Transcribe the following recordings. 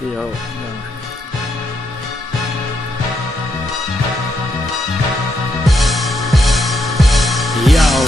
Jo,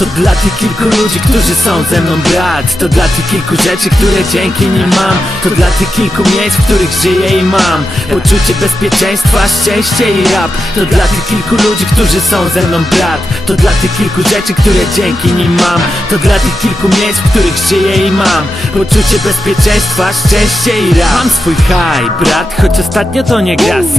To dla tych kilku ludzi, którzy są ze mną brat. To dla tych kilku rzeczy, które dzięki nim mam. To dla tych kilku miejsc, w których żyję i mam. Poczucie bezpieczeństwa, szczęście i rap. To dla tych kilku ludzi, którzy są ze mną brat. To dla tych kilku rzeczy, które dzięki nim mam. To dla tych kilku miejsc, w których żyję i mam Poczucie bezpieczeństwa, szczęście i rap Mam swój haj, brat, choć ostatnio to nie gras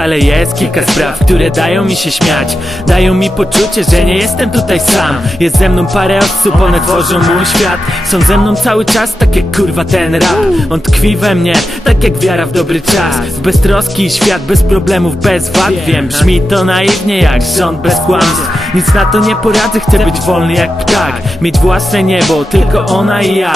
Ale jest kilka spraw, które dają mi się śmiać. Dają mi poczucie, że nie jestem tutaj sam. Jest ze mną parę osób, one tworzą mój świat. Są ze mną cały czas, tak jak kurwa ten rap. On tkwi we mnie, tak jak wiara w dobry czas. W beztroski świat, bez problemów, bez wad. Wiem, brzmi to naiwnie jak rząd bez kłamstw Nic na to nie poradzę, chcę być wolny jak ptak. Mieć własne niebo, tylko ona i ja.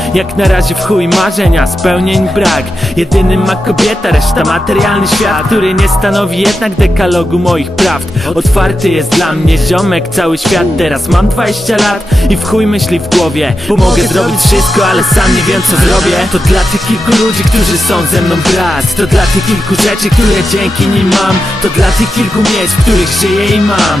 Jak na razie w chuj marzenia, spełnień brak. Jedynym ma kobieta, reszta materialny świat Który nie stanowi jednak dekalogu moich prawd. Otwarty jest dla mnie ziomek, cały świat. Teraz mam 20 lat i w chuj myśli w głowie. Bo mogę zrobić wszystko, ale sam nie wiem co zrobię. To dla tych kilku ludzi, którzy są ze mną brat To dla tych kilku rzeczy, które dzięki nim mam. To dla tych kilku miejsc, w których żyję i mam.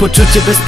Poczucie bezpieczeństwa,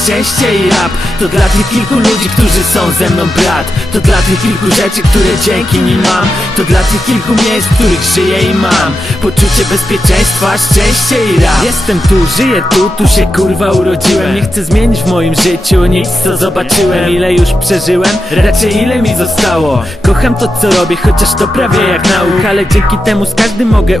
szczęście i rap. To dla tych kilku ludzi, którzy są ze mną brat. To dla tych kilku rzeczy, które dzięki nim mam. To dla tych kilku miejsc, w których żyję i mam. Poczucie bezpieczeństwa, szczęście i rap. Jestem tu, żyję tu, tu się kurwa urodziłem. Nie chcę zmienić w moim życiu nic co zobaczyłem. Ile już przeżyłem, raczej ile mi zostało? Kocham to co robię, chociaż to prawie jak nauka Ale dzięki temu z każdym mogę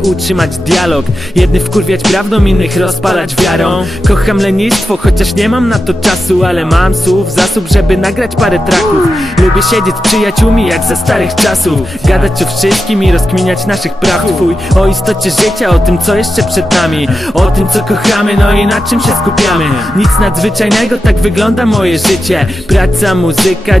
utrzymać dialog. Jednych wkurwiać prawdą, innych rozpalać wiarą. Kocham lenistwo, chociaż nie mam na to czasu Ale mam słów, zasób, żeby nagrać parę traków. Lubię siedzieć z przyjaciółmi jak ze starych czasów. Gadać o wszystkim i rozkminiać naszych praw. Twój o istocie życia, o tym co jeszcze przed nami. O tym co kochamy, no i na czym się skupiamy. Nic nadzwyczajnego, tak wygląda moje życie. Praca, muzyka,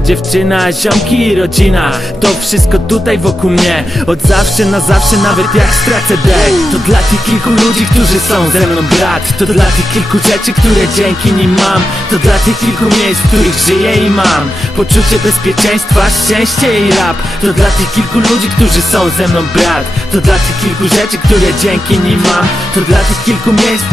dziewczyna, ziomki i rodzina. To wszystko tutaj wokół mnie. Od zawsze na zawsze, nawet jak stracę dech. To dla tych kilku ludzi, którzy są ze mną brat. To dla tych kilku rzeczy, które dzięki nim mam. To dla tych kilku miejsc, w których żyję i mam. Poczucie bezpieczeństwa, szczęście i rap. To dla tych kilku ludzi, którzy są ze mną brat. To dla tych kilku rzeczy, które dzięki nim mam. To dla tych kilku miejsc, w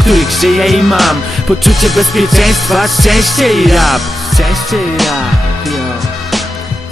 których żyję i mam. Poczucie bezpieczeństwa, szczęście i rap. Szczęście i rap, yo.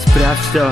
Sprawdź to.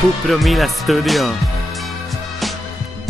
Pół promila studio.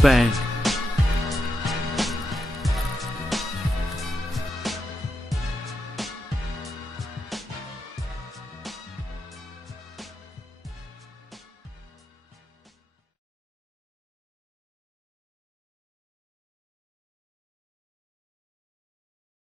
Bang